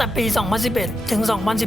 แต่ปี 2011 ถึง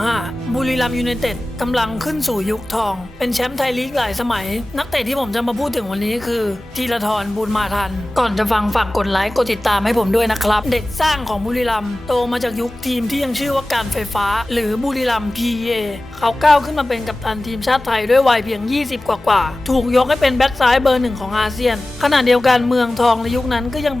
2015 บุรีรัมย์ยูไนเต็ดกำลังขึ้นสู่ยุคทอง เป็นแชมป์ไทยลีกหลายสมัย นักเตะที่ผมจะมาพูดถึงวันนี้คือธีรทรบุญมาทัน ก่อนจะฟังฝากกดไลค์กดติดตามให้ผมด้วยนะครับ เด็กสร้างของบุรีรัมย์โตมาจากยุคทีมที่ยังชื่อว่าการไฟฟ้า หรือบุรีรัมย์ PA เขาก้าวขึ้นมาเป็นกัปตันทีมชาติไทยด้วยวัยเพียง 20 กว่าๆถูกยกให้เป็นแบ็กซ้ายเบอร์หนึ่งของอาเซียน ขณะเดียวกันเมืองทองในยุคนั้นก็ยังเ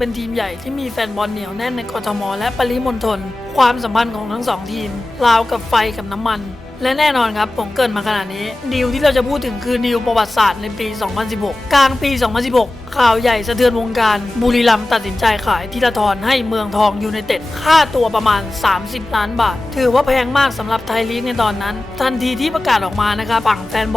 ป็นทีมใหญ่ที่มีแฟนบอลเหนียวแน่นในกทม และปริมณฑลความสัมพันธ์ของทั้งสองทีม ราวกับไฟกับน้ำมัน และแน่นอนครับ ผมเกินมาขนาดนี้ ดีลที่เราจะพูดถึงคือดีลประวัติศาสตร์ในปี 2016 กลางปี 2016 ข่าวใหญ่สะเทือนวงการ บุรีรัมย์ตัดสินใจขายธีรทรให้เมืองทองยูไนเต็ด ค่าตัวประมาณ 30 ล้านบาท ถือว่าแพงมากสำหรับไทยลีกในตอนนั้น ทันทีที่ประกาศออกมานะครับฝั่งแฟนบ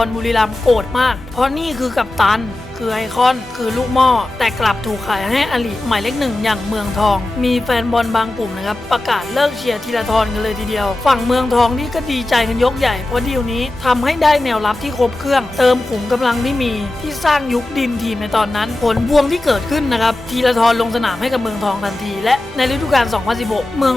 อลบุรีรัมย์โกรธมาก เพราะนี่คือกัปตัน คือไอคอน คือลูกหม้อ แต่กลับถูกขายให้อลิหมายเลขหนึ่งอย่างเมืองทอง มีแฟนบอลบางกลุ่มนะครับประกาศเลิกเชียร์ธีรทรกันเลยทีเดียว ฝั่งเมืองทองนี่ก็ดีใจกันยกใหญ่เพราะดีลนี้ทำให้ได้แนวรับที่ครบเครื่อง เติมขุมกำลังที่มีที่สร้างยุคดิมทีมในตอนนั้น ผลพวงที่เกิดขึ้นนะครับธีรทรลงสนามให้กับเมืองทองทันที และในฤดูกาล 2016 เมือง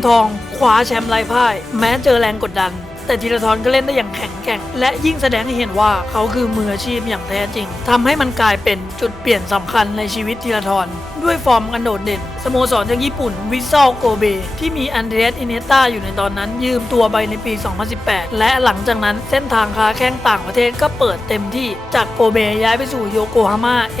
ทองคว้าแชมป์ไร้พ่าย แม้เจอแรงกดดัน แต่ธีรทรก็เล่นได้อย่างแข็งแกร่ง และยิ่งแสดงให้เห็นว่าเขาคือมืออาชีพอย่างแท้จริงทำให้มันกลายเป็นจุดเปลี่ยนสำคัญในชีวิตธีรทรด้วยฟอร์มกันโดดเด่นสโมสรจากญี่ปุ่นวิซ a ลโกเบที่มีอันเดรสอินเนต้าอยู่ในตอนนั้น ยืมตัวไปในปี 2018 และหลังจากนั้นเส้นทางค้าแข้งต่างประเทศก็เปิดเต็มที่จากโกเบย้ายไปสู่โยโกฮาม่าเอ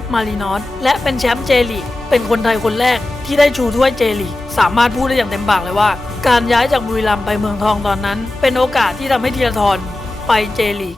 ฟมารินอสและเป็นแชมป์เจลีกเป็นคนไทยคนแรก ที่ได้ชูถ้วยเจลีกสามารถพูดได้อย่างเต็มปากเลยว่า การย้ายจากบุรีรัมย์ไปเมืองทองตอนนั้น เป็นโอกาสที่ทำให้ธีรทรไปเจลีก